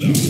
down.